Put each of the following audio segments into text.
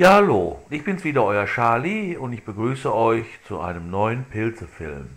Ja, hallo, ich bin's wieder, euer Charlie, und ich begrüße euch zu einem neuen Pilzefilm.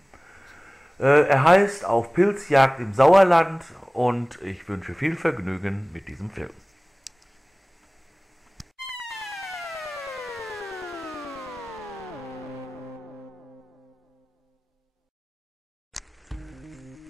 Äh, er heißt Auf Pilzjagd im Sauerland und ich wünsche viel Vergnügen mit diesem Film.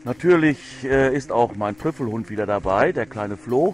Natürlich äh, ist auch mein Trüffelhund wieder dabei, der kleine Flo.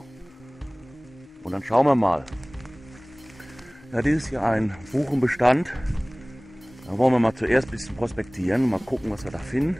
Und dann schauen wir mal. Ja, dieses hier ein Buchenbestand. Da wollen wir mal zuerst ein bisschen prospektieren und mal gucken, was wir da finden.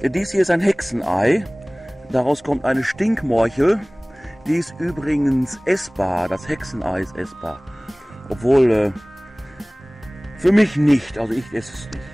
Dies hier ist ein Hexenei. Daraus kommt eine Stinkmorchel. Die ist übrigens essbar. Das Hexenei ist essbar. Obwohl äh, für mich nicht. Also ich esse es nicht.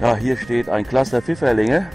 Ja, hier steht ein Cluster Pfifferlinge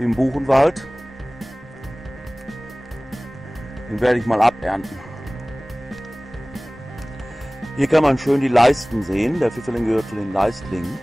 im Buchenwald. Den werde ich mal abernten. Hier kann man schön die Leisten sehen. Der Pfifferling gehört zu den Leistlingen.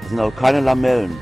Das sind auch keine Lamellen.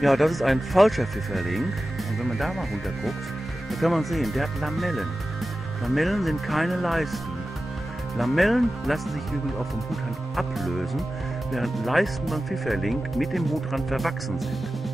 Ja, das ist ein falscher Pfifferling. Und wenn man da mal runter guckt, dann kann man sehen, der hat Lamellen. Lamellen sind keine Leisten. Lamellen lassen sich übrigens auch vom Hutrand ablösen, während Leisten beim Pfifferling mit dem Hutrand verwachsen sind.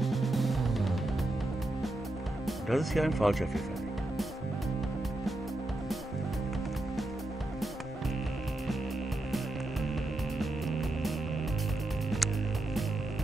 Das ist hier ein falscher Pfifferling.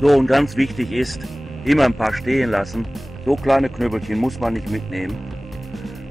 So, und ganz wichtig ist, immer ein paar stehen lassen. So kleine Knüppelchen muss man nicht mitnehmen.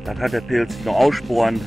Da kann der Pilz noch aussporen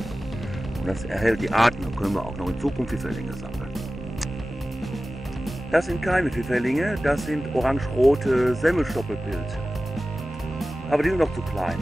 und das erhält die Arten. Dann können wir auch noch in Zukunft Pfifferlinge sammeln. Das sind keine Pfifferlinge, das sind orange-rote Semmelstoppelpilze. Aber die sind noch zu klein.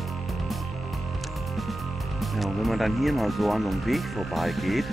Ja, und wenn man dann hier mal so an so einem Weg vorbeigeht,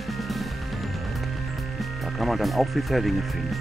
da kann man dann auch Pfifferlinge finden.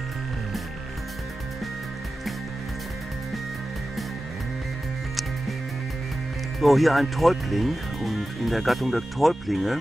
So, hier ein Täubling und in der Gattung der Täublinge,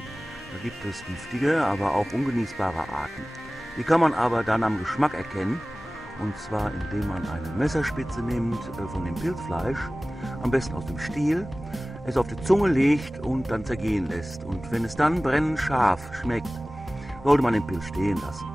da gibt es giftige, aber auch ungenießbare Arten. Die kann man aber dann am Geschmack erkennen und zwar indem man eine Messerspitze nimmt äh, von dem Pilzfleisch, am besten aus dem Stiel, es auf die Zunge legt und dann zergehen lässt. Und wenn es dann brennend scharf schmeckt, sollte man den Pilz stehen lassen.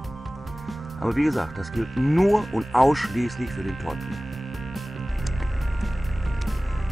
Aber wie gesagt, das gilt nur und ausschließlich für den Täubling.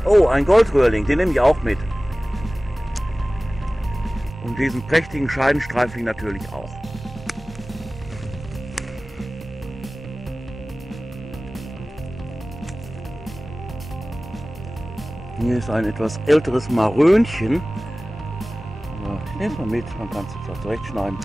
Oh, ein Goldröhrling, den nehme ich auch mit. Und diesen prächtigen Scheidenstreifling natürlich auch. Hier ist ein etwas älteres Marönchen. Es mal mit, man kann es jetzt auch zurechtschneiden.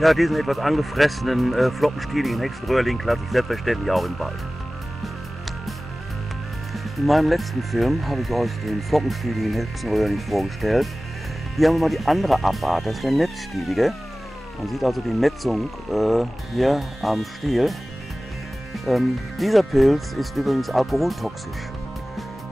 Ja, diesen etwas angefressenen, äh, flockenstieligen Hexenröhrling lasse ich selbstverständlich auch im Wald. In meinem letzten Film habe ich euch den flockenstieligen Hexenröhrling vorgestellt. Hier haben wir mal die andere Abart, das ist der Netzstielige. Man sieht also die Netzung äh, hier am Stiel. Ähm, dieser Pilz ist übrigens alkoholtoxisch.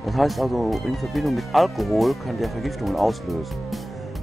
Das heißt also, in Verbindung mit Alkohol kann der Vergiftungen auslösen.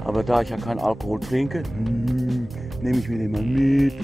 Aber da ich ja keinen Alkohol trinke, hm, nehme ich mir den mal mit.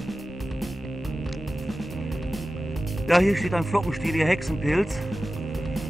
Ja, hier steht ein flockenstieliger Hexenpilz.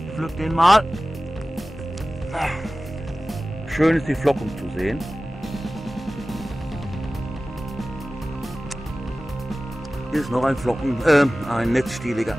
Ich pflück den mal. Schön ist die Flockung zu sehen. Hier ist noch ein Flocken, äh, ein netzstieliger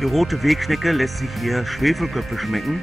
Die rote Wegschnecke lässt sich hier Schwefelköpfe schmecken.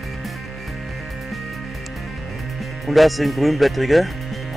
Und das sind grünblättrige,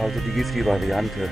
also die giftige Variante.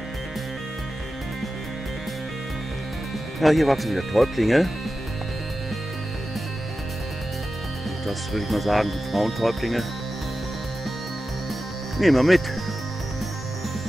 Ja, hier wachsen wieder Täublinge. Und das würde ich mal sagen, sind Frauentäublinge. Nehmen wir mit.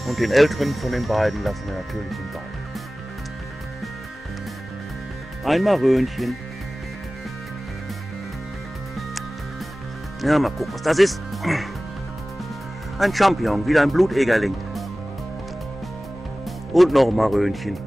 Und den älteren von den beiden lassen wir natürlich im Wald. Ein Marönchen. Ja, mal gucken, was das ist. Ein Champion, wieder ein Blutegerling. Und noch ein Marönchen.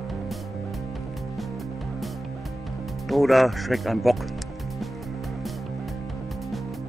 Oh, da schreckt ein Bock.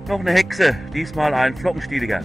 Noch eine Hexe, diesmal ein Flockenstieliger.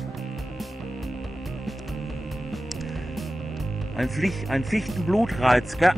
Ein, Pflicht, ein Fichtenblutreizker.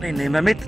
Den nehmen wir mit.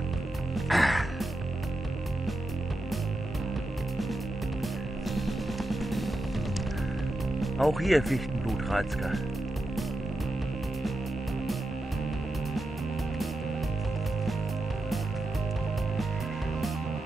Auch hier Fichtenblutreizker.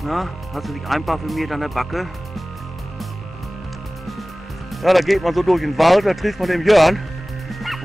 Na, hast du nicht ein paar für mir an der Backe? Ja, da geht man so durch den Wald, da trifft man den Jörn.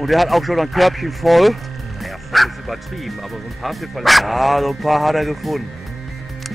Und der hat auch schon ein Körbchen voll. Naja, voll ist übertrieben, aber so ein paar Pfifferl. Ja, so ein paar hat er gefunden.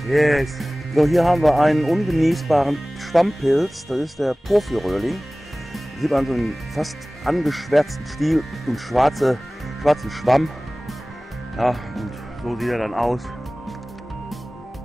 Yes. So, hier haben wir einen ungenießbaren Schwammpilz. Das ist der Porphyrröhrling. Sieht man so einen fast angeschwärzten Stiel und schwarze, schwarzen Schwamm. Ja, und so sieht er dann aus,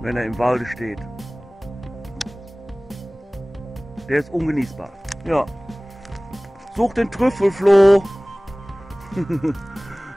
wenn er im Walde steht. Der ist ungenießbar. Ja. Such den Trüffelfloh.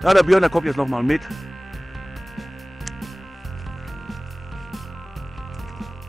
ja, der Björn, der kommt jetzt noch mal mit.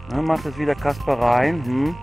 Dann macht es wieder Kasper rein. Hm.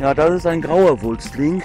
Ja, das ist ein grauer Wulstling.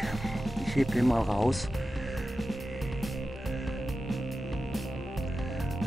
Ich heb den mal raus.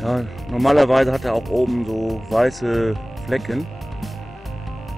Ja, normalerweise hat er auch oben so weiße Flecken.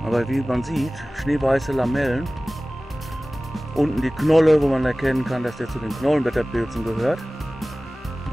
Aber wie man sieht, schneeweiße Lamellen. Unten die Knolle, wo man erkennen kann, dass der zu den Knollenblätterpilzen gehört.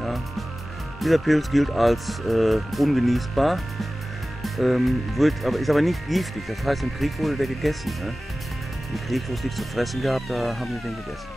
Ja. Dieser Pilz gilt als äh, ungenießbar, ähm, wird, aber, ist aber nicht giftig. Das heißt, im Krieg wurde der gegessen. Ne? Im Krieg, wo es nichts zu fressen gab, da haben wir den gegessen.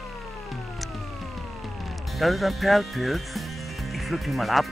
Das ist ein Perlpilz. Ich pflück den mal ab.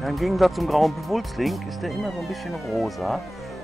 Ja, Im Gegensatz zum grauen Wulstling ist der immer so ein bisschen rosa.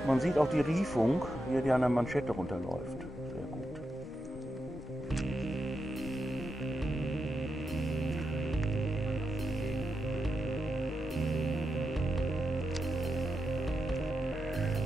Man sieht auch die Riefung, hier die an der Manschette runterläuft. Sehr gut.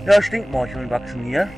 Ja, Stinkmorcheln wachsen hier.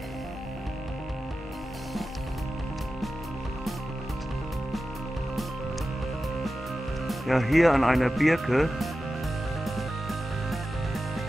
Ja, hier an einer Birke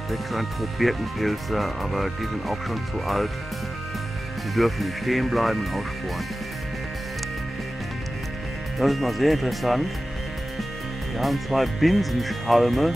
wächst ein Trupp Birkenpilze, aber die sind auch schon zu alt. Die dürfen nicht stehen bleiben und aussporen. Das ist mal sehr interessant. Wir haben zwei Binsenhalme,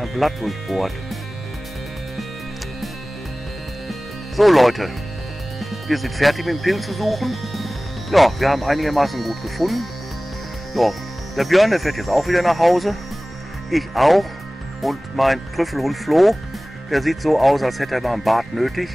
ein Blatt durchbohrt. So Leute, wir sind fertig mit dem Pilz zu suchen. Ja, wir haben einigermaßen gut gefunden. Ja, der Björn, der fährt jetzt auch wieder nach Hause. Ich auch. Und mein Trüffelhund Flo, der sieht so aus, als hätte er mal ein Bad nötig.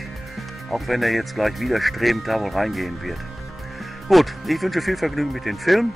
Auch wenn er jetzt gleich widerstrebend da wohl reingehen wird. Gut, ich wünsche viel Vergnügen mit dem Film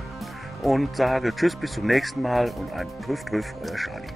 und sage Tschüss bis zum nächsten Mal und ein Trüff Trüff, euer Charlie.